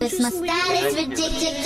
It's my style is ridiculous.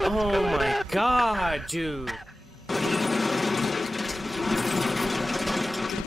Oh my god, dude.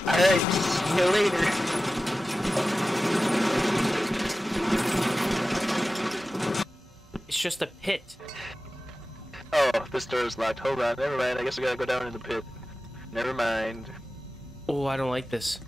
Alright, see you later. It's just a pit. Oh, this door is locked. Hold on, never mind. I guess I gotta go down in the pit. Never mind. Oh, I don't like this.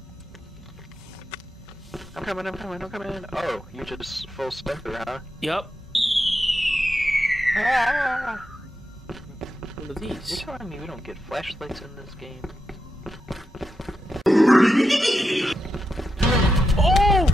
I'm coming, I'm coming, I'm coming. Oh, you just full specter, huh? Yup. Ah! What are You're these? telling me we don't get flashlights in this game? Oh!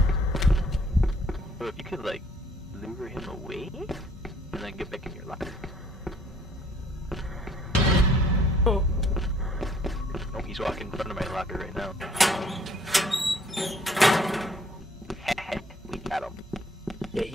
But you could, like,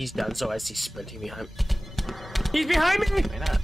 he's done, so I see sprinting behind me. He's behind me! Why not?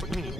What do you mean?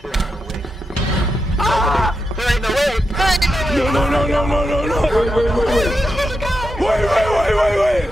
There ain't no way. Ah! There ain't no way! There ain't no way! No, no, no, no, no, no, no! Wait, wait, wait, wait! Wait, wait, wait, wait, wait!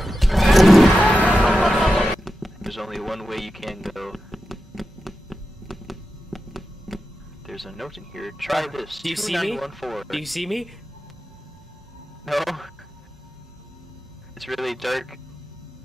There's only one way you can go. There's a note in here. Try this. Do you see me? Do you see me? No. It's really dark.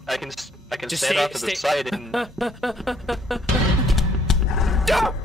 I can I can Just stand off to the side and damn it.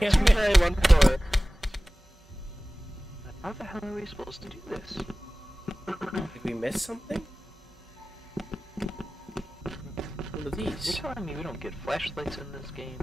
2914. How the hell are we supposed to do this? Did we miss something? What are You're these? telling me we don't get flashlights in this game?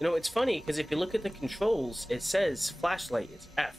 You know, it's funny, because if you look at the controls, it says flashlight is F.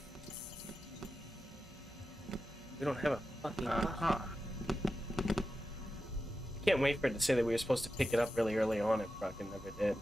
We don't have a fucking Uh huh. Can't wait for it to say that we were supposed to pick it up really early on and fucking never did.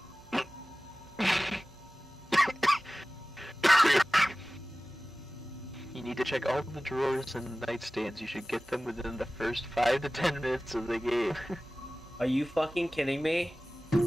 You need to check all the drawers and nightstands. You should get them within the first five to ten minutes of the game. Are you fucking kidding me? we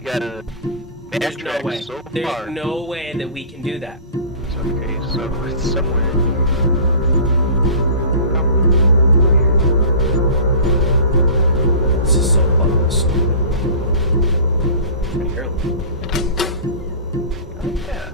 got a There's no way. so There's no way that we can do that. Okay, so it's somewhere. This is so fucking stupid. Oh, yeah.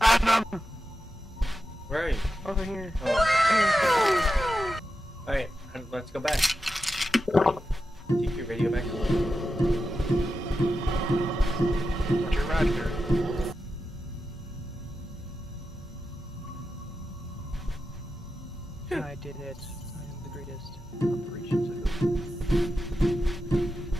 Adam! Over here. Alright, let's go back. Take your radio back.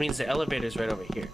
Means the elevator's right over here.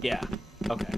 Yeah. Okay.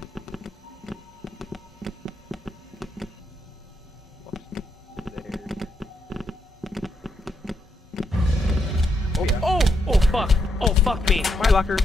Oh yeah. Oh! Oh fuck! Oh fuck me! My locker.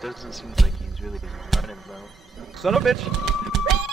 Doesn't seem like he's really running though. Son of a bitch!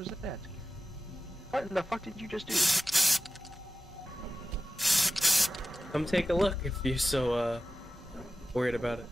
Was that? What in the fuck did you just do? Come take a look if you're so uh worried about it.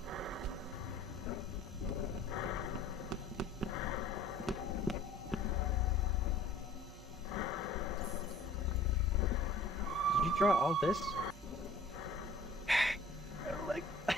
Did you draw all this? I like.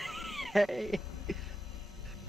hey.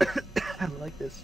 I like this.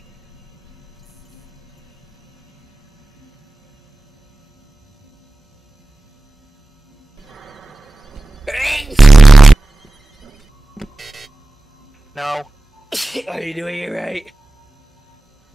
No. Are you doing it right?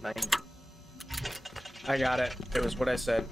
Nine. I got it. It was what I said.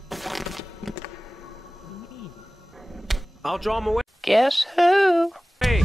I'll draw him away. Guess who? Hey.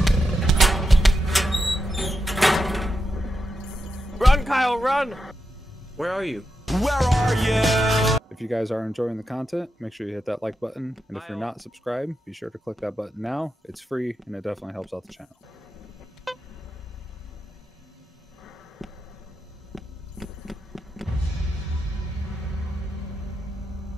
Run, Kyle, run! Where are you? Where are you? If you guys are enjoying the content, make sure you hit that like button. And if you're not subscribed, be sure to click that button now. It's free and it definitely helps out the channel.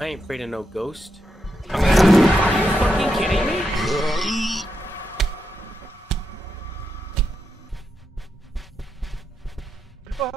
I ain't afraid of no ghost. Are you fucking kidding me? No.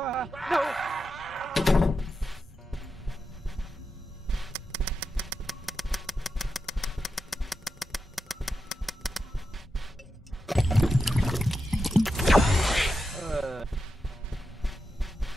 Uh,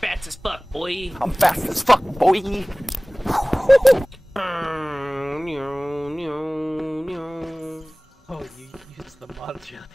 Fast as fuck, boy. I'm fast as fuck, boy.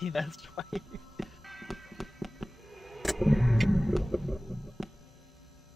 that's why.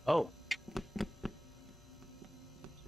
Oh,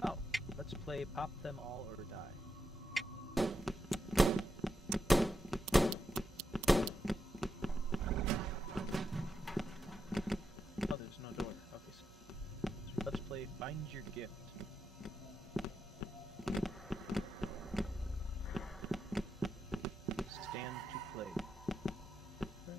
Oh, let's play Pop Them All or Die.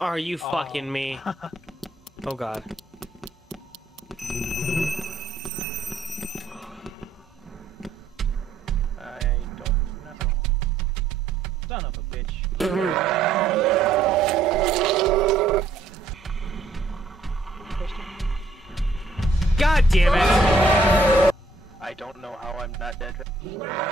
Are you fucking me? Oh god. I don't know. Son of a bitch. God damn it! I don't know how I'm not dead.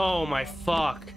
Oh my fuck.